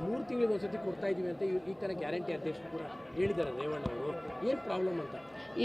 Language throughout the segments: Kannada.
ಮೂರು ತಿಂಗಳಿಗೆ ಒಂದ್ಸತಿ ಕೊಡ್ತಾ ಇದೀವಿ ಅಂತ ಈ- ತರ ಗ್ಯಾರಂಟಿ ಅಧ್ಯಕ್ಷರು ಕೂಡ ಹೇಳಿದ್ದಾರೆ ರೇವಣ್ಣ ಅವರು ಏನು ಪ್ರಾಬ್ಲಮ್ ಅಂತ?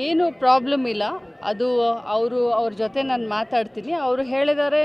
ಏನು ಪ್ರಾಬ್ಲಮ್ ಇಲ್ಲ. ಅದು ಅವರು ಅವ್ರ ಜೊತೆ ನಾನು ಮಾತಾಡ್ತೀನಿ. ಅವರು ಹೇಳಿದ್ದಾರೆ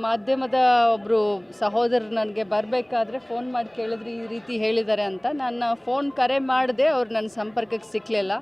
ಮಾಧ್ಯಮದ ಒಬ್ಬರು ಸಹೋದರರು ನನಗೆ ಬರಬೇಕಾದ್ರೆ ಫೋನ್ ಮಾಡಿ ಕೇಳಿದ್ರೆ ಈ ರೀತಿ ಹೇಳಿದ್ದಾರೆ ಅಂತ. ನಾನು ಫೋನ್ ಕರೆ ಮಾಡಿದೆ ಅವ್ರು ನನ್ನ ಸಂಪರ್ಕಕ್ಕೆ ಸಿಕ್ಕಲಿಲ್ಲ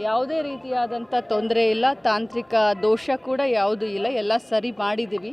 ಯಾವುದೇ ರೀತಿಯಾದಂಥ ತೊಂದರೆ ಇಲ್ಲ. ತಾಂತ್ರಿಕ ದೋಷ ಕೂಡ ಯಾವುದೂ ಇಲ್ಲ. ಎಲ್ಲ ಸರಿ ಮಾಡಿದ್ದೀವಿ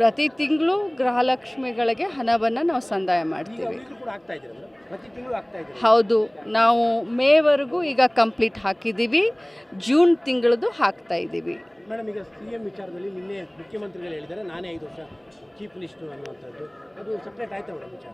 ಪ್ರತಿ ತಿಂಗಳು ಗೃಹಲಕ್ಷ್ಮಿಗಳಿಗೆ ಹಣವನ್ನು ನಾವು ಸಂದಾಯ ಮಾಡ್ತೀವಿ. ಹೌದು. ನಾವು ಮೇವರೆಗೂ ಈಗ ಕಂಪ್ಲೀಟ್ ಹಾಕಿದ್ದೀವಿ. ಜೂನ್ ತಿಂಗಳದು ಹಾಕ್ತಾ ಇದ್ದೀವಿ. ಮೇಡಮ್ ಈಗ ಸಿ ಎಂ ವಿಚಾರದಲ್ಲಿ ನಿನ್ನೆ ಮುಖ್ಯಮಂತ್ರಿಗಳು ಹೇಳಿದ್ದಾರೆ ನಾನೇ ಐದು ವರ್ಷ ಚೀಫ್ ಮಿನಿಸ್ಟರ್ ಅನ್ನುವಂಥದ್ದು. ಅದು ಸಪ್ರೇಟ್ ಆಯ್ತಾ ಮೇಡಮ್ ವಿಚಾರ?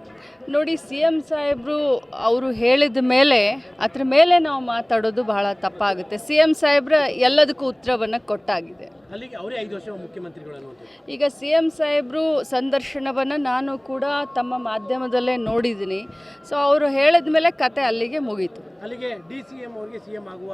ನೋಡಿ ಸಿ ಎಂ ಸಾಹೇಬರು ಅವರು ಹೇಳಿದ ಮೇಲೆ ಅದ್ರ ಮೇಲೆ ನಾವು ಮಾತಾಡೋದು ಬಹಳ ತಪ್ಪಾಗುತ್ತೆ. ಸಿ ಎಂ ಸಾಹೇಬ್ರ ಎಲ್ಲದಕ್ಕೂ ಉತ್ತರವನ್ನು ಕೊಟ್ಟಾಗಿದೆ. ಅಲ್ಲಿಗೆ ಅವರೇ ಐದು ವರ್ಷ ಮುಖ್ಯಮಂತ್ರಿಗಳು ಈಗ ಸಿ ಎಂ ಸಾಹೇಬರು ಸಂದರ್ಶನವನ್ನು ನಾನು ಕೂಡ ತಮ್ಮ ಮಾಧ್ಯಮದಲ್ಲೇ ನೋಡಿದ್ದೀನಿ. ಸೊ ಅವರು ಹೇಳಿದ ಮೇಲೆ ಕತೆ ಅಲ್ಲಿಗೆ ಮುಗೀತು. ಅಲ್ಲಿಗೆ ಡಿ ಸಿ ಎಂ ಅವರಿಗೆ ಸಿ ಎಂ ಆಗುವ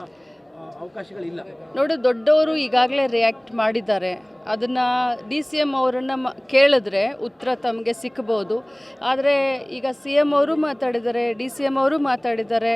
ಅವಕಾಶಗಳಿಲ್ಲ. ನೋಡಿ ದೊಡ್ಡವರು ಈಗಾಗಲೇ ರಿಯಾಕ್ಟ್ ಮಾಡಿದ್ದಾರೆ. ಅದನ್ನು ಡಿ ಸಿ ಎಂ ಅವರನ್ನು ಮ ಕೇಳಿದ್ರೆ ಉತ್ತರ ತಮಗೆ ಸಿಕ್ಬೋದು. ಆದರೆ ಈಗ ಸಿ ಎಂ ಅವರು ಮಾತಾಡಿದ್ದಾರೆ ಡಿ ಸಿ ಎಂ ಅವರು ಮಾತಾಡಿದ್ದಾರೆ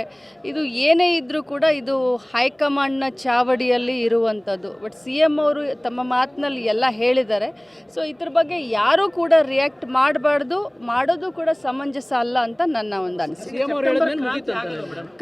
ಇದು ಏನೇ ಇದ್ದರೂ ಕೂಡ ಇದು ಹೈಕಮಾಂಡ್ನ ಚಾವಡಿಯಲ್ಲಿ ಇರುವಂಥದ್ದು. ಬಟ್ ಸಿ ಎಂ ಅವರು ತಮ್ಮ ಮಾತಿನಲ್ಲಿ ಎಲ್ಲ ಹೇಳಿದ್ದಾರೆ. ಸೊ ಇದ್ರ ಬಗ್ಗೆ ಯಾರೂ ಕೂಡ ರಿಯಾಕ್ಟ್ ಮಾಡಬಾರ್ದು ಮಾಡೋದು ಕೂಡ ಸಮಂಜಸ ಅಲ್ಲ ಅಂತ ನನ್ನ ಒಂದು ಅನಿಸಿಕೆ.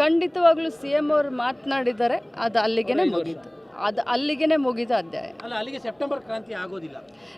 ಖಂಡಿತವಾಗಲೂ ಸಿ ಎಂ ಅವರು ಮಾತನಾಡಿದ್ದಾರೆ ಅದು ಅಲ್ಲಿಗೆ ಮುಗೀತು. ಅದು ಅಲ್ಲಿಗೆ ಮುಗಿದ ಅಧ್ಯಾಯ. ಅಲ್ಲ ಅಲ್ಲಿಗೆ ಸೆಪ್ಟೆಂಬರ್ ಕ್ರಾಂತಿ ಆಗೋದಿಲ್ಲ.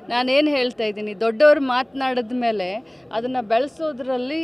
ನಾನೇನು ಹೇಳ್ತಾ ಇದ್ದೀನಿ ದೊಡ್ಡವರು ಮಾತನಾಡಿದ ಮೇಲೆ ಅದನ್ನು ಬೆಳೆಸೋದ್ರಲ್ಲಿ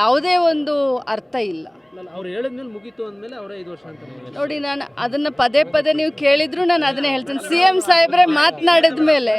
ಯಾವುದೇ ಒಂದು ಅರ್ಥ ಇಲ್ಲ. ಅವ್ರು ಹೇಳಿದ್ಮೇಲೆ ಮುಗೀತು ಅಂದಮೇಲೆ ಅವರೇ ಐದು ವರ್ಷ ಅಂತ ನೋಡಿ ನಾನು ಅದನ್ನು ಪದೇ ಪದೇ ನೀವು ಕೇಳಿದ್ರು ನಾನು ಅದನ್ನೇ ಹೇಳ್ತೀನಿ. ಸಿ ಎಂ ಸಾಹೇಬ್ರೆ ಮಾತನಾಡಿದ ಮೇಲೆ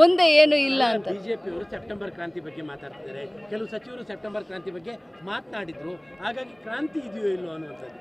ಮುಂದೆ ಏನು ಇಲ್ಲ ಅಂತ. ಬಿಜೆಪಿ ಅವರು ಸೆಪ್ಟೆಂಬರ್ ಕ್ರಾಂತಿ ಬಗ್ಗೆ ಮಾತಾಡ್ತಿದ್ದಾರೆ. ಕೆಲವು ಸಚಿವರು ಸೆಪ್ಟೆಂಬರ್ ಕ್ರಾಂತಿ ಬಗ್ಗೆ ಮಾತನಾಡಿದ್ರು. ಹಾಗಾಗಿ ಕ್ರಾಂತಿ ಇದೆಯೋ ಇಲ್ಲೋ ಅನ್ನುವಂಥದ್ದು.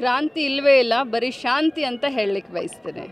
ಕ್ರಾಂತಿ ಇಲ್ವೇ ಇಲ್ಲ ಬರೀ ಶಾಂತಿ ಅಂತ ಹೇಳಲಿಕ್ಕೆ ಬಯಸ್ತೇನೆ.